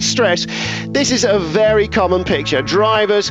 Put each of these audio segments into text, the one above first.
stress, this is a very common picture. Drivers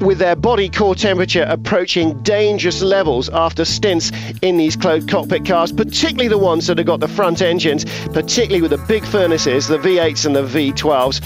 with their body core temperature approaching dangerous levels after stints in these closed cockpit cars, particularly the ones that have got the front engines, particularly with the big furnaces, the V8s and the V12s.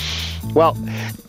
Well,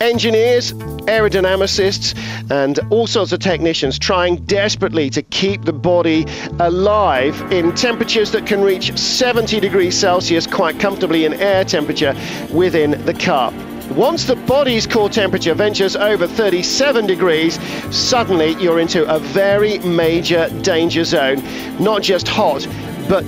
engineers, aerodynamicists, and all sorts of technicians trying desperately to keep the body alive in temperatures that can reach 70 degrees Celsius quite comfortably in air temperature within the car. Once the body's core temperature ventures over 37 degrees, suddenly you're into a very major danger zone. Not just hot, but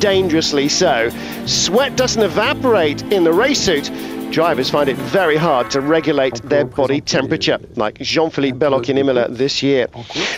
dangerously so. Sweat doesn't evaporate in the race suit, drivers find it very hard to regulate their body temperature, like Jean-Philippe Belloc in Imola this year.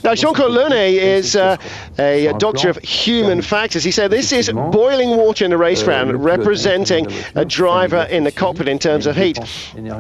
Now, Jean-Claude Launay is uh, a doctor of human factors. He said this is boiling water in the race ground, representing a driver in the cockpit in terms of heat.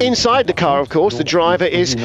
Inside the car, of course, the driver is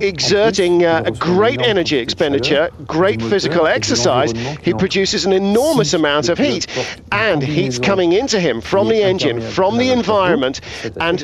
exerting uh, a great energy expenditure, great physical exercise. He produces an enormous amount of heat, and heat's coming into him from the engine, from the environment, and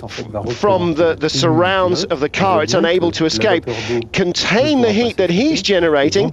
from the, the surrounds of the car, it's unable to escape, contain the heat that he's generating,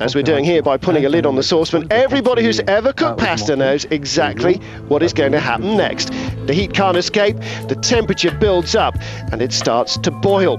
as we're doing here by putting a lid on the saucepan. Everybody who's ever cooked pasta knows exactly what is going to happen next. The heat can't escape, the temperature builds up, and it starts to boil.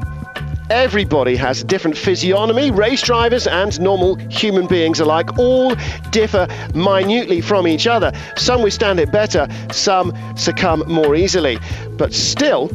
Everybody has a different physiognomy. Race drivers and normal human beings alike all differ minutely from each other. Some withstand it better, some succumb more easily. But still,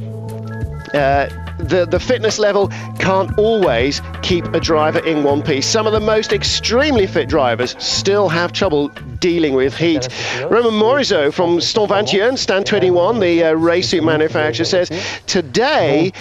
uh, the, the fitness level can't always keep a driver in one piece. Some of the most extremely fit drivers still have trouble dealing with heat. Roman Morizot from Stann Stand 21, the uh, race suit manufacturer, says today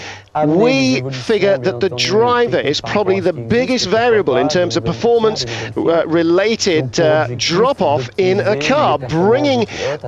we figure that the driver is probably the biggest variable in terms of performance uh, related uh, drop off in a car, bringing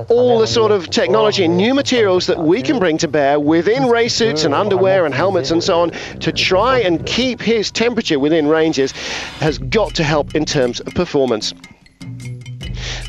all the sort of technology and new materials that we can bring to bear within race suits and underwear and helmets and so on to try and keep his temperature within ranges has got to help in terms of performance.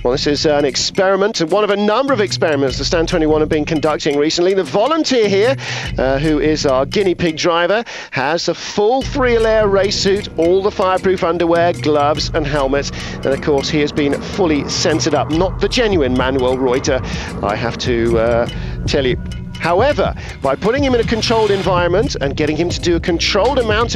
Well, this is an experiment, one of a number of experiments the Stand 21 have been conducting recently. The volunteer here, uh, who is our guinea pig driver, has a full three-layer race suit, all the fireproof underwear, gloves and helmet. And of course, he has been fully censored up. Not the genuine Manuel Reuter, I have to uh, tell you. However, by putting him in a controlled environment and getting him to do a controlled amount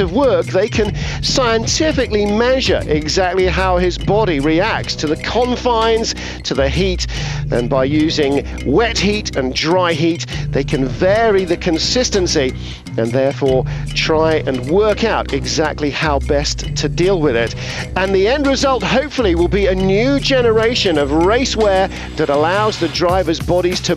of work, they can scientifically measure exactly how his body reacts to the confines, to the heat, and by using wet heat and dry heat, they can vary the consistency and therefore try and work out exactly how best to deal with it. And the end result, hopefully, will be a new generation of racewear that allows the drivers' bodies to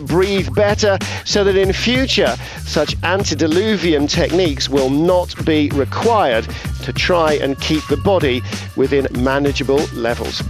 breathe better so that in future such antediluvian techniques will not be required to try and keep the body within manageable levels.